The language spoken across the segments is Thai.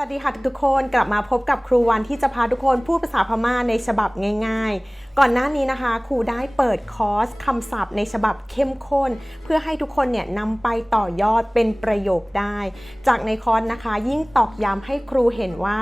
วัสดีค่ะทุกคนกลับมาพบกับครูวันที่จะพาทุกคนพูดภาษาพม่าในฉบับง่าย ก่อนหน้านี้นะคะครูได้เปิดคอร์สคำศัพท์ในฉบับเข้มข้น เพื่อให้ทุกคนเนี่ยนำไปต่อยอดเป็นประโยคได้ จากในคอร์สนะคะ ยิ่งตอกย้ำให้ครูเห็นว่า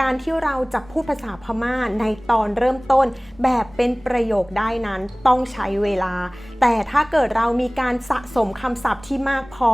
การที่เราจะพูดภาษาพม่าในตอนเริ่มต้น แบบเป็นประโยคได้นั้นต้องใช้เวลา แต่ถ้าเกิดเรามีการสะสมคำศัพท์ที่มากพอ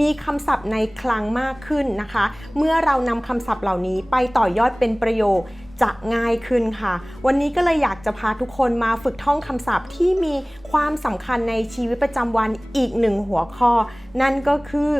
มีคำศัพท์ในคลังมากขึ้นนะคะ เมื่อเรานำคำศัพท์เหล่านี้ไปต่อยอดเป็นประโยค จะง่ายขึ้นค่ะ วันนี้ก็เลยอยากจะพาทุกคนมาฝึกท่องคำศัพท์ที่มีความสำคัญในชีวิตประจำวันอีกหนึ่งหัวข้อ นั่นก็คือ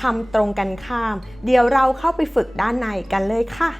คำตรงกันข้าม เดี๋ยวเราเข้าไปฝึกด้านในกันเลยค่ะ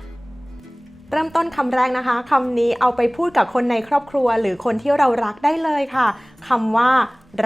เริ่มต้นคำแรกนะคะคำนี้เอาไปพูดกับคนในครอบครัว หรือคนที่เรารักได้เลยค่ะคำว่า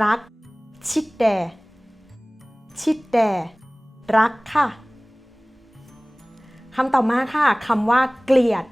รัก ชิดแดชิดแดรักค่ะคำต่อมาค่ะคำว่า เกลียด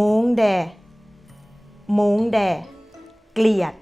มงแดมงแดเกลียด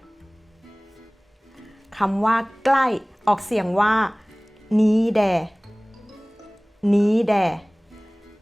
คำว่าใกล้ออกเสียงว่า นี้แดนี้แด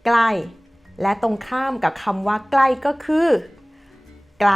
ใกล้ และตรงข้ามกับคำว่าใกล้ก็คือ ไกล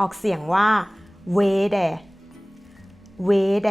ออกเสียงว่า เวแดเวแด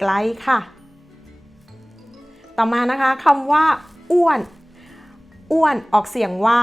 ไกลค่ะ ต่อมานะคะคำว่า อ้วน อ้วนออกเสียงว่า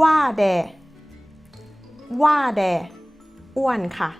ว่าแด ว่าแด อ้วนค่ะ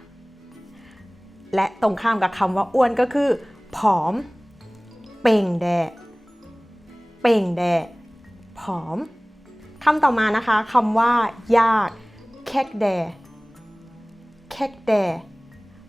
และตรงข้ามกับคำว่าอ้วนก็คือ ผอม เป่งแด เป่งแด ผอมคำต่อมานะคะคำว่า ยากแคกแดแคกแด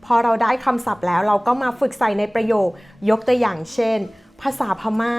พอเราได้คำศัพท์แล้วเราก็มาฝึกใส่ในประโยค ยกตัวอย่างเช่น ภาษาพม่า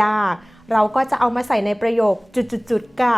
ยาก เราก็จะเอามาใส่ในประโยคจุดๆๆกะ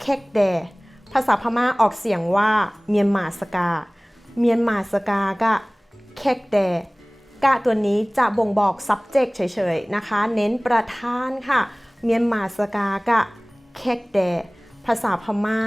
แคกแด ภาษาพม่าออกเสียงว่าเมียนมาสกา เมียนมาสกากะแคกแดกะตัวนี้จะบ่งบอก subject เฉยๆนะคะ เน้นประธานค่ะ เมียนมาสกากะแคกแด ภาษาพม่า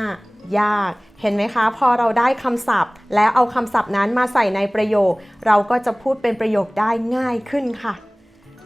ยาก เห็นไหมคะ พอเราได้คำศัพท์ แล้วเอาคำศัพท์นั้นมาใส่ในประโยค เราก็จะพูดเป็นประโยคได้ง่ายขึ้นค่ะ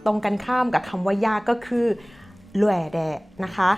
ตรงกันข้ามกับคำว่ายากก็คือแหล่แดนะคะ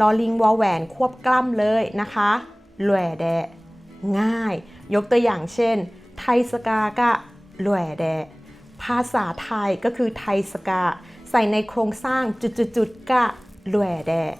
ลอลิงวอแหวนควบกล้ำเลยนะคะแหล่แดะง่าย ยกตัวอย่างเช่น ไทยสกากะแหล่แดะภาษาไทยก็คือไทยสกา ใส่ในโครงสร้างจุดๆกะแหล่แดะ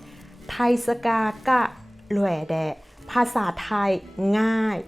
ไทยสกากะแหล่แดะภาษาไทยง่าย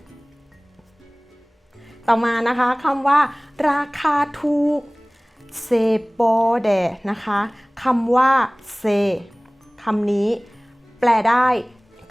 ต่อมานะคะคำว่า ราคาถูกเซโปเดนะคะคำว่าเซคำนี้ ลได้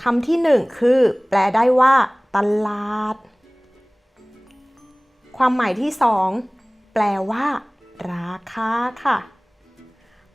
คำที่หนึ่งคือ แปลได้ว่า ตลาด ความหมายที่สองแปลว่า ราคาค่ะ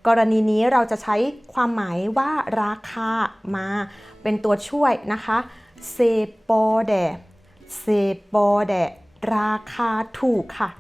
กรณีนี้เราจะใช้ความหมายว่าราคามาเป็นตัวช่วยนะคะเซโปเดเซโปเดราคาถูกค่ะ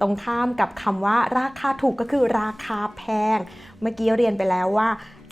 ตรงข้ามกับคำว่า ราคาถูกก็คือราคาแพง เมื่อกี้เรียนไปแล้วว่า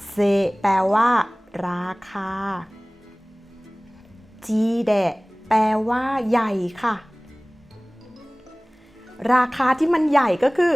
เซแปลว่า ราคา จีแดะแปลว่าใหญ่ค่ะ ราคาที่มันใหญ่ก็คือ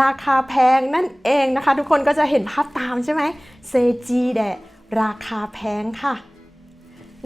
ราคาแพงนั่นเองนะคะ ทุกคนก็จะเห็นภาพตามใช่ไหมเซจีแดะราคาแพงค่ะ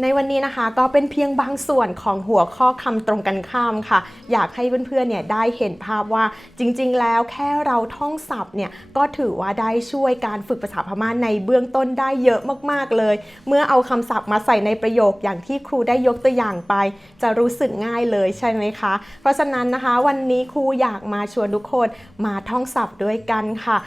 ในวันนี้นะคะก็เป็นเพียงบางส่วนของหัวข้อคำตรงกันข้ามค่ะ อยากให้เพื่อนๆเนี่ยได้เห็นภาพว่าจริงๆ แล้วแค่เราท่องศัพท์เนี่ยก็ถือว่าได้ช่วยการฝึกภาษาพม่าในเบื้องต้นได้เยอะมากๆเลย เมื่อเอาคำศัพท์มาใส่ในประโยคอย่างที่ครูได้ยกตัวอย่างไป จะรู้สึกง่ายเลยใช่ไหมคะ เพราะฉะนั้นนะคะวันนี้ครูอยากมาชวนทุกคนมาท่องศัพท์ด้วยกันค่ะ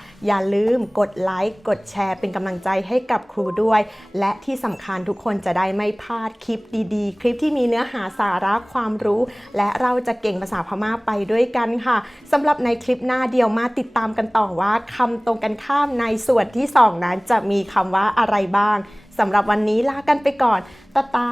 อย่าลืมกดไลค์กดแชร์เป็นกำลังใจให้กับครูด้วย และที่สำคัญทุกคนจะได้ไม่พลาดคลิปดีๆ คลิปที่มีเนื้อหาสาระความรู้ และเราจะเก่งภาษาพม่าไปด้วยกันค่ะสำหรับในคลิปหน้าเดียวมาติดตามกันต่อว่าคำตรงกันข้ามในส่วนที่สองนั้นจะมีคำว่าอะไรบ้างสำหรับวันนี้ลากันไปก่อนตาตา